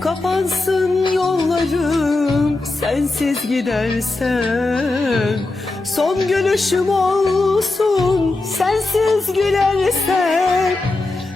Kapansın yollarım sensiz gidersem. Son gülüşüm olsun sensiz gülersem.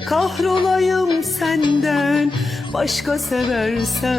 Kahrolayım senden başka seversem.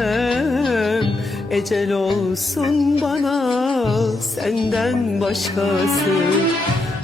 Ecel olsun bana senden başkası.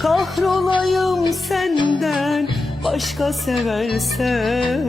Kahrolayım senden başka seversem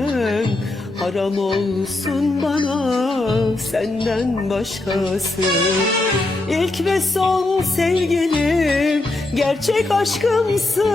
Haram olsun bana senden başkası. İlk ve son sevgilim gerçek aşkımsın.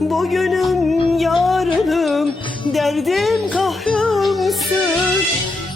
Bugünüm yarınım derdim kahrımsın.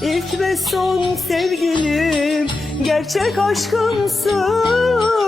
İlk ve son sevgilim gerçek aşkımsın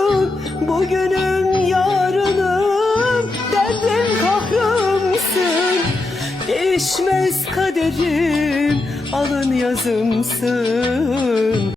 Değişmez kaderim alın yazımsın